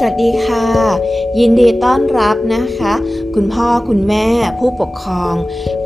สวัสดีค่ะ ยินดีต้อนรับนะคะ คุณพ่อคุณแม่ผู้ปกครอง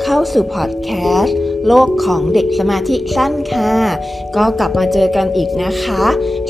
เข้าสู่พอดแคสต์ โลกของเด็กสมาธิสั้นค่ะ ก็กลับมาเจอกันอีกนะคะ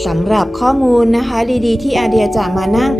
สำหรับข้อมูลนะคะ ดีๆ ที่อาเดียจะมานั่ง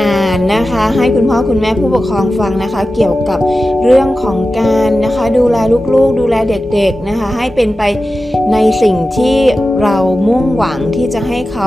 อ่านนะคะ ให้คุณพ่อคุณแม่ผู้ปกครองฟังนะคะ เกี่ยวกับเรื่องของการนะคะ ดูแลลูกๆ ดูแลเด็กๆนะคะ ให้เป็นไปในสิ่งที่เรามุ่งหวังที่จะให้เขา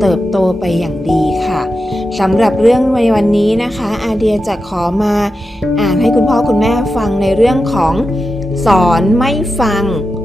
เติบโตไปอย่างดีค่ะสำหรับเรื่องในวันนี้นะคะ อาเดียจะขอมาอ่านให้คุณพ่อคุณแม่ฟังในเรื่องของ สอนไม่ฟัง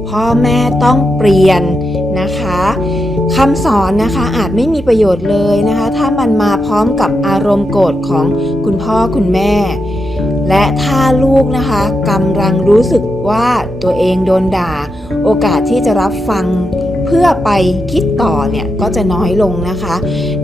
พ่อแม่ต้องเปลี่ยนนะคะคำสอนนะคะอาจไม่มีประโยชน์เลยนะคะ ถ้ามันมาพร้อมกับอารมณ์โกรธของคุณพ่อคุณแม่ และถ้าลูกนะคะกำลังรู้สึกว่าตัวเองโดนด่า โอกาสที่จะรับฟังเพื่อไปคิดต่อเนี่ยก็จะน้อยลงนะคะ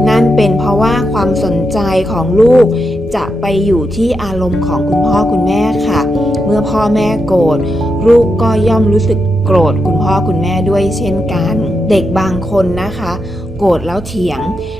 นั่นเป็นเพราะว่าความสนใจของลูก จะไปอยู่ที่อารมณ์ของคุณพ่อคุณแม่ค่ะ เมื่อพ่อแม่โกรธลูกก็ย่อมรู้สึกโกรธคุณพ่อคุณแม่ด้วยเช่นกัน เด็กบางคนนะคะ โกรธแล้วเถียง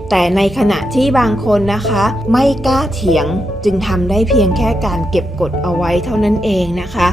แต่ในขณะที่บางคนนะคะ ไม่กล้าเถียงจึงทำได้เพียงแค่การเก็บกดเอาไว้เท่านั้นเองนะคะ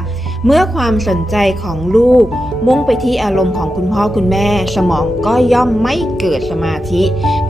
เมื่อความสนใจของลูก มุ่งไปที่อารมณ์ของคุณพ่อคุณแม่ สมองก็ย่อมไม่เกิดสมาธิ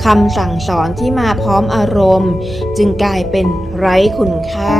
คำสั่งสอนที่มาพร้อมอารมณ์ จึงกลายเป็นไร้คุณค่า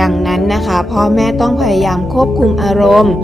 ดังนั้นนะคะพ่อแม่ต้องพยายามควบคุมอารมณ์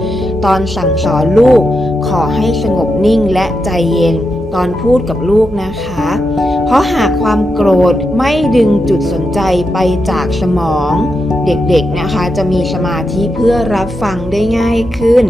ตอนสั่งสอนลูก ขอให้สงบนิ่งและใจเย็น ตอนพูดกับลูกนะคะ เพราะหากความโกรธไม่ดึงจุดสนใจไปจากสมอง เด็กๆนะคะ จะมีสมาธิเพื่อรับฟังได้ง่ายขึ้น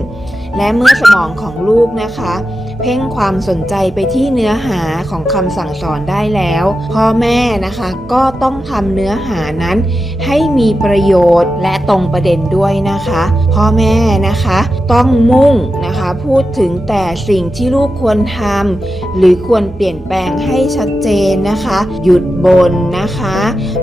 และเมื่อสมองของลูกนะคะ เพ่งความสนใจไปที่เนื้อหาของคำสั่งสอนได้แล้ว พ่อแม่นะคะก็ต้องทำเนื้อหานั้น ให้มีประโยชน์และตรงประเด็นด้วยนะคะ พ่อแม่นะคะ ต้องมุ่งนะคะพูดถึงแต่สิ่งที่ลูกควรทำหรือควรเปลี่ยนแปลงให้ชัดเจนนะคะ หยุดบนนะคะ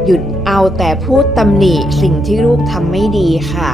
หยุด เอาแต่พูดตำหนิสิ่งที่ลูกทำไม่ดีค่ะ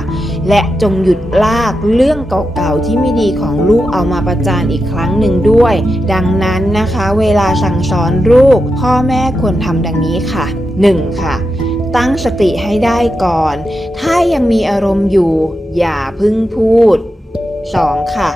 และจงหยุดลากเรื่องเก่าๆที่ไม่ดีของลูกเอามาประจานอีกครั้งหนึ่งด้วย ดังนั้นนะคะ เวลาสั่งสอนลูก พ่อแม่ควรทำดังนี้ค่ะ 1. ค่ะตั้งสติให้ได้ก่อน ถ้ายังมีอารมณ์อยู่ อย่าพึ่งพูด 2. ค่ะ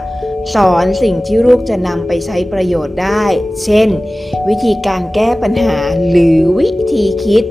สอนสิ่งที่ลูกจะนำไปใช้ประโยชน์ได้ เช่น วิธีการแก้ปัญหาหรือวิธีคิด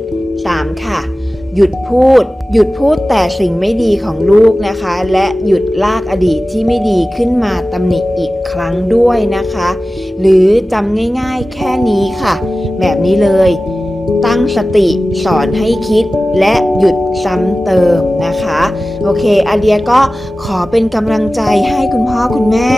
3. ค่ะ หยุดพูด หยุดพูดแต่สิ่งไม่ดีของลูกนะคะ และหยุดลากอดีตที่ไม่ดีขึ้นมาตำหนิอีกครั้งด้วยนะคะ หรือจำง่ายๆแค่นี้ค่ะ แบบนี้เลย ตั้งสติสอนให้คิดและหยุดซ้ำเติมนะคะ โอเคอาเดียก็ขอเป็นกำลังใจให้คุณพ่อคุณแม่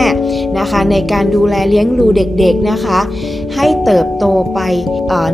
นะคะ ในการดูแลเลี้ยงดูเด็กๆนะคะ ให้เติบโตไป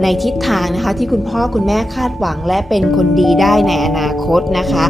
ในทิศทางนะคะ ที่คุณพ่อคุณแม่คาดหวังและเป็นคนดีได้ในอนาคตนะคะ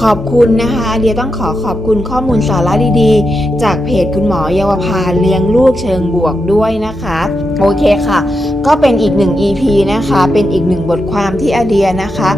ขอบคุณนะคะอาเดียต้องขอขอบคุณข้อมูลสาระดีๆ จากเพจคุณหมอเยาวภาเลี้ยงลูกเชิงบวกด้วยนะคะ โอเคค่ะ ก็เป็นอีกหนึ่ง EP นะคะเป็นอีกหนึ่งบทความที่อาเดียนะคะ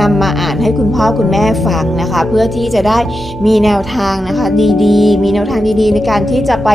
นำมาอ่านให้คุณพ่อคุณแม่ฟังนะคะ เพื่อที่จะได้มีแนวทางนะคะดีๆ มีแนวทางดีๆ ในการที่จะไป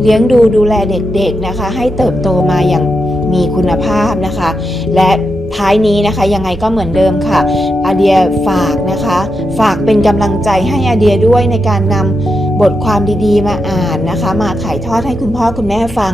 เลี้ยงดูดูแลเด็กๆนะคะ ให้เติบโตมาอย่างมีคุณภาพนะคะ และ ท้ายนี้นะคะยังไงก็เหมือนเดิมค่ะอาเดียฝากนะคะ ฝากเป็นกำลังใจให้อาเดียด้วยในการนำบทความดีๆ มาอ่านนะคะ มาถ่ายทอดให้คุณพ่อคุณแม่ฟัง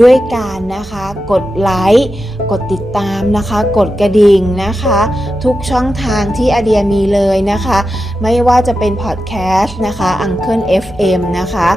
ด้วยการนะคะ กดไลค์กดติดตามนะคะ กดกระดิ่งนะคะ ทุกช่องทางที่อาเดียมีเลยนะคะ ไม่ว่าจะเป็นพอดแคสต์นะคะ Uncle FM นะคะ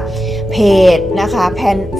เพจนะคะ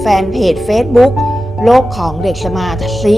แฟนเพจ Facebook โลกของเด็กสมาธิ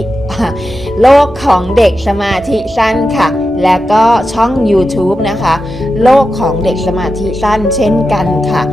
โลกของเด็กสมาธิสั้นค่ะ และก็ช่อง YouTube นะคะ โลกของเด็กสมาธิสั้นเช่นกันค่ะ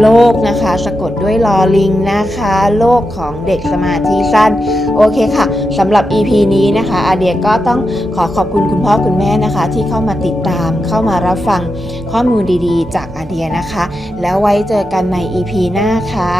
โลกนะคะ สะกดด้วยลอลิงนะคะ โลกของเด็กสมาธิสั้น โอเคค่ะสำหรับ EP นี้นะคะอาเดียก็ต้องขอขอบคุณคุณพ่อคุณแม่นะคะ ที่เข้ามาติดตามเข้ามารับฟังข้อมูลดีๆ จากอาเดียนะคะ แล้วไว้เจอกันใน EP หน้าค่ะ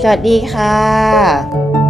สวัสดีค่ะ